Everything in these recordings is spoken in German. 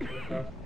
Yeah.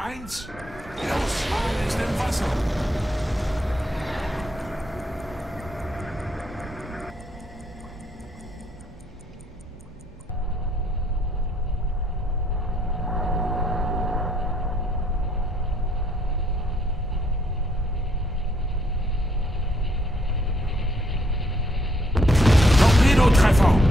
Eins. Der Osman ist im Wasser.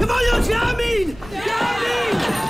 Come on, Yamin! Yamin!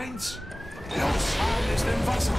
eins. Der Ozean ist im Wasser.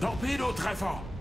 Torpedotreffer!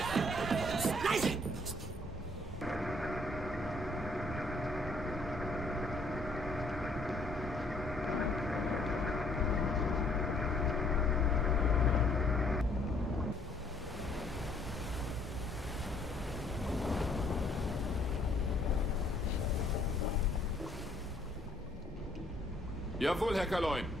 Jawohl, Herr Kaloin.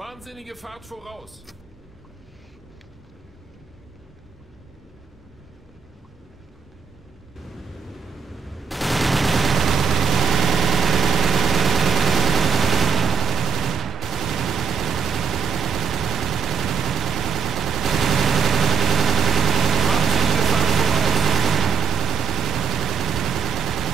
Wahnsinnige Fahrt voraus!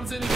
wahnsinnige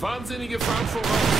Wahnsinnige Fahrt voraus.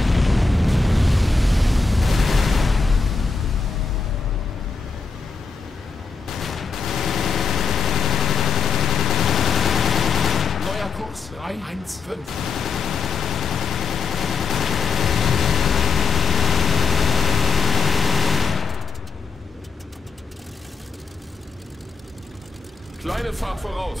Fahrt voraus.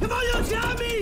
Come on, you dummy!